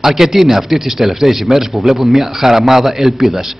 Αρκετοί είναι αυτοί τις τελευταίες ημέρες που βλέπουν μια χαραμάδα ελπίδας.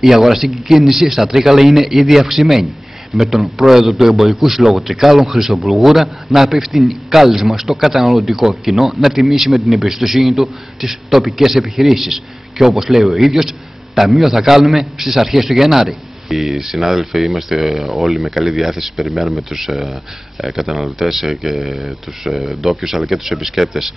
Η αγοραστική κίνηση στα Τρίκαλα είναι ήδη αυξημένη. Με τον πρόεδρο του Εμπορικού Συλλόγου Τρικάλων, Χρήστο Μπουργούρα, να απευθύνει κάλεσμα στο καταναλωτικό κοινό να τιμήσει με την εμπιστοσύνη του τις τοπικές επιχειρήσεις. Και όπως λέει ο ίδιος, ταμείο θα κάνουμε στις αρχές του Γενάρη. Οι συνάδελφοι είμαστε όλοι με καλή διάθεση, περιμένουμε τους ε, ε, καταναλωτές ε, και τους ντόπιους αλλά και τους επισκέπτες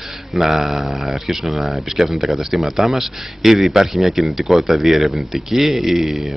να αρχίσουν να επισκέπτουν τα καταστήματά μας. Ήδη υπάρχει μια κινητικότητα διερευνητική,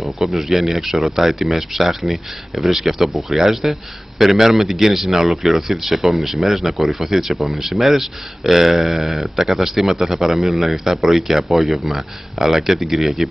ο κόσμος βγαίνει έξω, ρωτάει τιμές, ψάχνει, βρίσκει αυτό που χρειάζεται. Περιμένουμε την κίνηση να ολοκληρωθεί τις επόμενες ημέρες, να κορυφωθεί τις επόμενες ημέρες. Ε, τα καταστήματα θα παραμείνουν ανοιχτά πρωί και απόγευμα, αλλά και την Κυριακή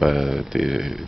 τη,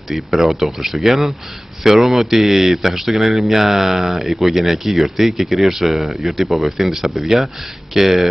τη των Χριστουγέννων. Θεωρούμε ότι τα Χριστούγεννα είναι μια οικογενειακή γιορτή και κυρίως ε, γιορτή που απευθύνεται στα παιδιά και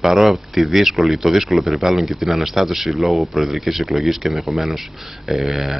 παρόλο τη δύσκολη, το δύσκολο περιβάλλον και την αναστάτωση λόγω προεδρικής εκλογής και ενδεχομένως ε,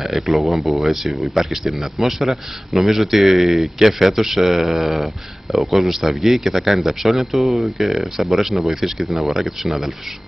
εκλογών που έτσι υπάρχει στην ατμόσφαιρα, νομίζω ότι και φέτος ε, ο κόσμος θα βγει και θα κάνει τα ψώνια του και θα μπορέσει να βοηθήσει και την αγορά και τους συναδέλφους.